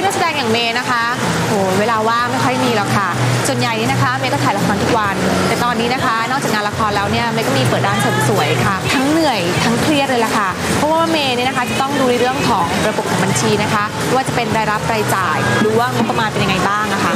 พนักแสดงอย่างเมย์นะคะโหเวลาว่างไม่ค่อยมีหรอกค่ะ ส่วนใหญ่นี่นะคะเมย์ก็ถ่ายละครทุกวัน แต่ตอนนี้นะคะ นอกจากงานละครแล้วเนี่ยเมย์ก็มีเปิดร้านเสริมสวยค่ะ ทั้งเหนื่อยทั้งเครียดเลยล่ะค่ะ เพราะว่าเมย์เนี่ยนะคะจะต้องดูในเรื่องของระบบของบัญชีนะคะว่าจะเป็นรายรับรายจ่ายดูว่างบประมาณเป็นยังไงบ้างอะคะ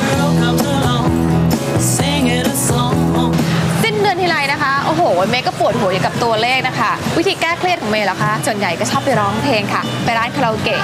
สิ้นเดือนทีไรนะคะ โอ้โห เมย์ก็ปวดหัวอยู่กับตัวเลขนะคะ วิธีแก้เครียดของเมย์เหรอคะ ส่วนใหญ่ก็ชอบไปร้องเพลงค่ะ ไปร้านคาราโอเกะ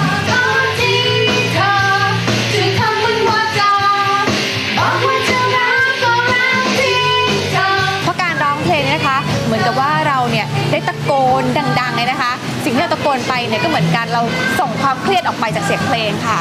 เหมือนกับว่าเราเนี่ยได้ตะโกนดังๆเลยนะคะ สิ่งที่เราตะโกนไปเนี่ยก็เหมือนกันเราส่งความเครียดออกไปจากเสียงเพลงค่ะ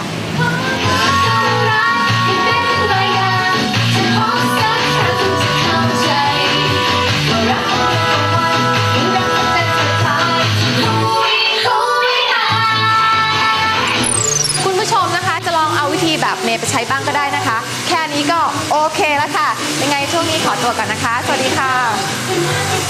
คุณผู้ชมนะคะจะลองเอาวิธีแบบเมย์ไปใช้บ้างก็ได้นะคะ แค่นี้ก็โอเคแล้วค่ะ ยังไงช่วงนี้ขอตัวก่อนนะคะ สวัสดีค่ะ